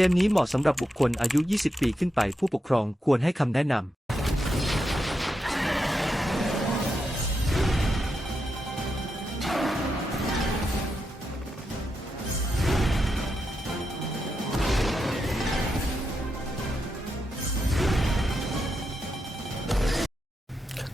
เกมนี้เหมาะสำหรับบุคคลอายุ 20 ปีขึ้นไปผู้ปกครองควรให้คำแนะนำ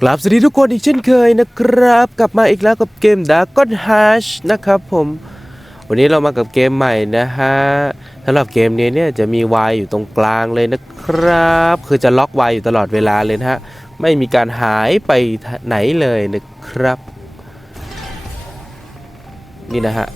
กลับสวัสดีทุกคนอีกเช่นเคยนะครับ กลับมาอีกแล้วกับเกม Dragon Hash นะครับผม วันนี้เรามากับเกมใหม่นะฮะสำหรับเกมนี้เนี่ยจะมี Y อยู่ตรงกลางเลยนะครับ คือจะล็อก Y อยู่ตลอดเวลาเลยนะฮะ ไม่มีการหายไปไหนเลยนะครับ นี่นะฮะ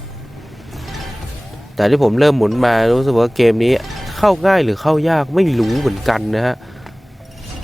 แต่ที่ผมเริ่มหมุนมารู้สึกว่าเกมนี้เข้าง่ายหรือเข้ายากไม่รู้เหมือนกันนะฮะ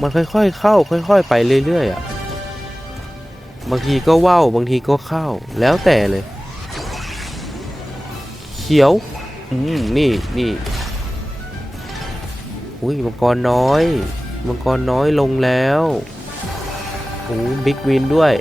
มันค่อยๆเข้า ค่อย ๆ ไปเรื่อยๆอะ บางทีก็ว่าวบางทีก็เข้าแล้วแต่เลย เขียว อืม นี่นี่อุ้ยมังกรน้อยมังกรน้อยลงแล้วโอ้บิ๊กวินด้วย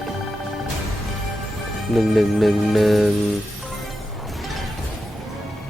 หนึ่งหนึ่งหนึ่งหนึ่ง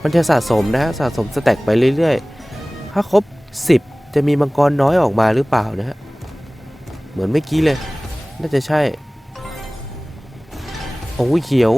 มันจะสะสมนะฮะสะสมสแต็กไปเรื่อยๆ ถ้าครบ 10 จะมีมังกรน้อยออกมาหรือเปล่านะฮะ เหมือนเมื่อกี้เลย น่าจะใช่ โอ้ยเขียว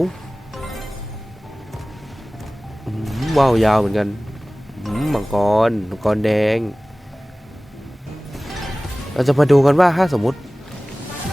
ว้าวยาวเหมือนกันอืมมังกรมังกรแดง เราจะมาดูกันว่าถ้าสมมติ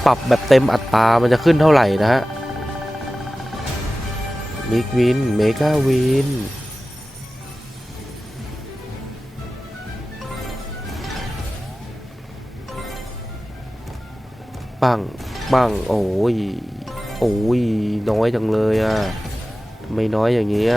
ปรับแบบเต็มอัตรา มันจะขึ้นเท่าไหร่นะฮะบิ๊กวิน เมกาวิน ปัง ปัง โอ้ย โอ้ย น้อยจังเลยอะทำไมน้อยอย่างเงี้ย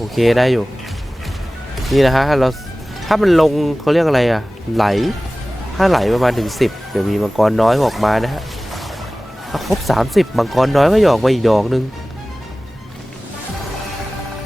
โอเคได้อยู่ นี่นะฮะเราถ้ามันลงเขาเรียกอะไรอะไหล ถ้าไหลประมาณถึง 10 เดี๋ยวมีมังกรน้อยออกมานะฮะถ้าครบ 30 มังกรน้อยก็หยอกมาอีกดอกนึง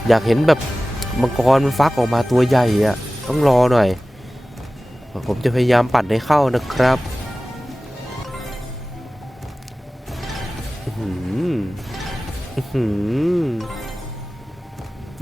อยากเห็นแบบมังกรมันฟักออกมาตัวใหญ่อะต้องรอหน่อย ผมจะพยายามปั่นให้เข้านะครับอื้อหืออื้อหือ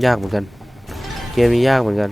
ยากเหมือนกัน เกมนี้ยากเหมือนกัน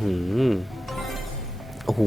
หือโอ้โห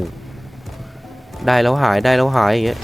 ได้แล้วหายได้แล้วหายอย่างเงี้ย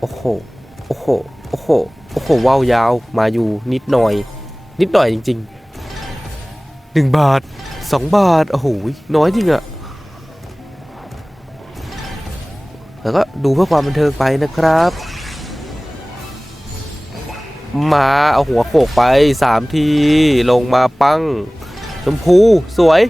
โอ้โห โอ้โห โอ้โห โอ้โหว้าวยาว มาอยู่นิดหน่อย นิดหน่อยจริงๆหนึ่งบาทสองบาท โอ้โห น้อยจริงอะ แล้วก็ดูเพื่อความบันเทิงไปนะครับ มาเอาหัวโขกไปสามที ลงมาปัง ชมพูสวย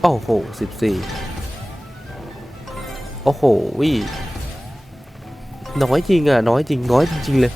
โอ้โหสิบสี่โอ้โหวิน้อยจริงอะ น้อยจริง น้อยจริง ๆ เลย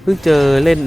เพิ่งเจอเล่น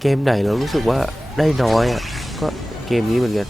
เกมไหนแล้วรู้สึกว่าได้น้อยอะ ก็เกมนี้เหมือนกัน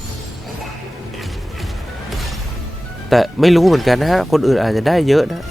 แต่ไม่รู้เหมือนกันนะฮะ คนอื่นอาจจะได้เยอะนะ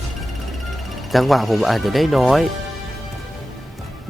จังหวะผมอาจจะได้น้อย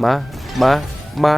มา มา มา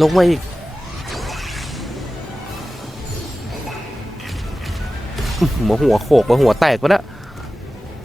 ลงมาอีกอื้อหัวหัวโขกมาหัวแตกปะนะ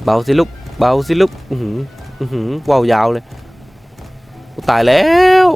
เบาสิลูกเบาสิลูกอือหืออือหือว้าวยาวเลยตายแล้ว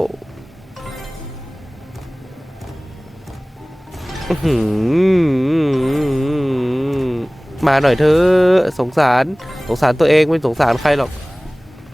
มาหน่อยเธอะสงสาร สงสารตัวเองไม่สงสารใครหรอก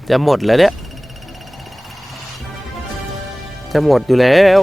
จะหมดแล้วเนี่ย จะหมดอยู่แล้ว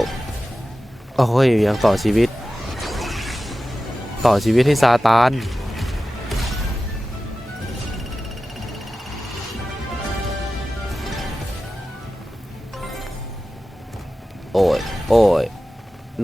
โอ้ยยังต่อชีวิต ต่อชีวิตให้ซาตานโอ้ย โอ้ย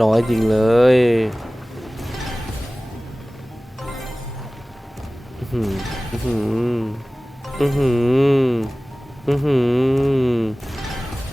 น้อยจริงเลยอือหืออือหืออือหืออือหือ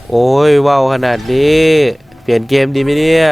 โอ้ยว้าวขนาดนี้ เปลี่ยนเกมดีไหมเนี่ย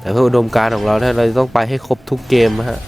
แต่เพื่ออุดมการณ์ของเราถ้าเราต้องไปให้ครบทุกเกมฮะ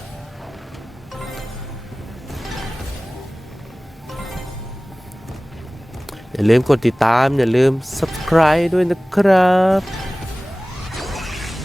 อย่าลืมกดติดตาม อย่าลืม subscribe ด้วยนะครับ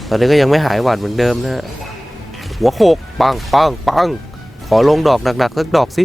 ตอนนี้ก็ยังไม่หายหวัดเหมือนเดิมนะฮะหัวโขกปังปังปังขอลงดอกหนักๆสักดอกสิ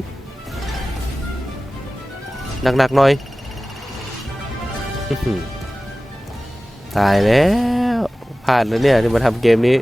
หนักๆหน่อยตายแล้วพลาดแล้วเนี่ยที่มาทำเกมนี้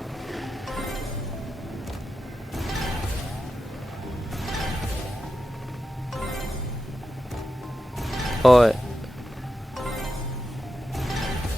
โอ้ย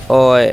โอ้ย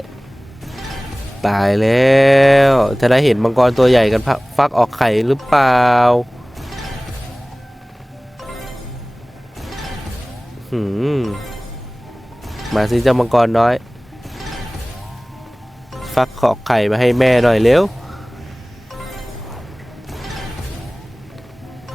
ตายแล้ว จะได้เห็นมังกรตัวใหญ่กันพะฟักออกไข่หรือเปล่าหืมมาสิเจ้ามังกรน้อย ฟักขอกไข่มาให้แม่หน่อยเร็ว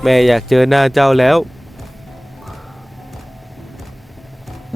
แม่อยากเจอหน้าเจ้าแล้ว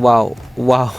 ว้าวว้าว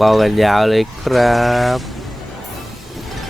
ว้ากันยาวเลยครับ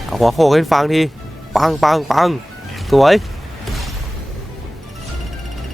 เอาหัวโขกให้ฟังทีปังปังปังสวย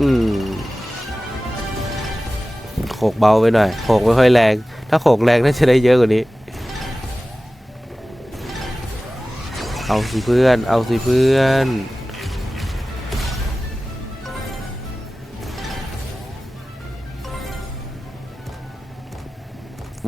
อืมโขกเบาไปหน่อยโขกไม่ค่อยแรง ถ้าโขกแรงน่าจะได้เยอะกว่านี้ เอาสิเพื่อน เอาสิเพื่อน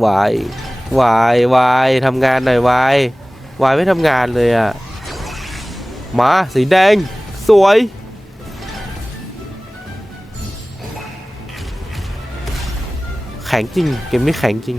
วาย วายวายทำงานหน่อยวายวายไม่ทำงานเลยอะ่ะมาสีแดง สวย แข็งจริง เกมนี้แข็งจริง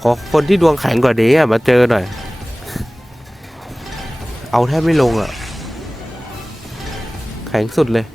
ขอคนที่ดวงแข็งกว่านี้อะมาเจอหน่อย เอาแทบไม่ลงอะ่ะ แข็งสุดเลย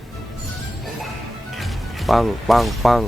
ปังปังปัง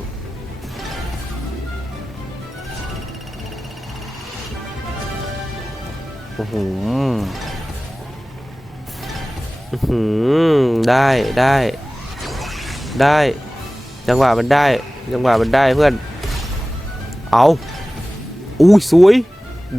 โอ้โหอื้อหือได้ได้ ได้ จังหวะมันได้ จังหวะมันได้เพื่อน เอาอุ้ยสวย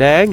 แดง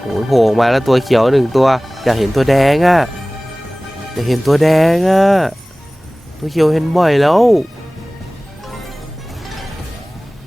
โอ้ยโผล่มาแล้วตัวเขียวหนึ่งตัว อยากเห็นตัวแดงอะ่ะอยากเห็นตัวแดงอะ่ะ ตัวเขียวเห็นบ่อยแล้ว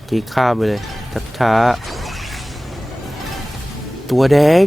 กีกข้ามไปเลยช้า ตัวแดง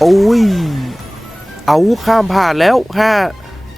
โอ้ย เอาข้ามผ่านแล้วห้า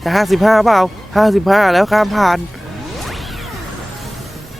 จะห้าสิบห้าเปล่าห้าสิบห้าแล้วข้ามผ่าน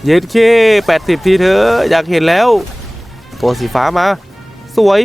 เย็ดเคแปดสิบทีเธออยากเห็นแล้ว ตัวสีฟ้ามา สวย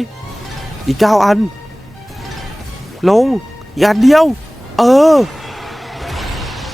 อีกเก้าอัน ลงอีกอันเดียว เออ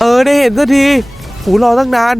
เออได้เห็นสักทีหูรอตั้งนาน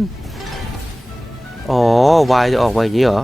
อ๋อวายจะออกมาอย่างนี้เหรอ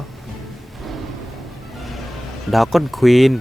ดาวก้อนควีน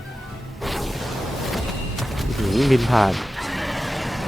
บินผ่าน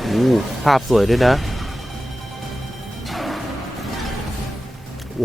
อู้ภาพสวยด้วยนะ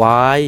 วาย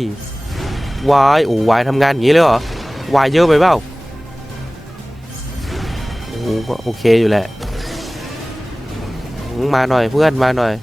วายโอ้วายทำงานอย่างนี้เลยเหรอวายเยอะไปเปล่าโอ้ก็โอเคอยู่แหละ มาหน่อยเพื่อนมาหน่อย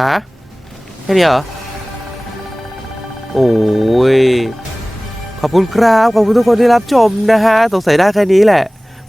ฮะแค่นี้เหรอ โอ้ย ขอบคุณครับ ขอบคุณทุกคนที่รับชมนะฮะสงสัยได้แค่นี้แหละ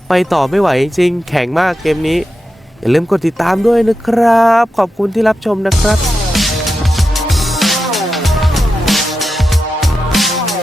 ไปต่อไม่ไหวจริง แข็งมากเกมนี้ อย่าลืมกดติดตามด้วยนะครับ ขอบคุณที่รับชมนะครับ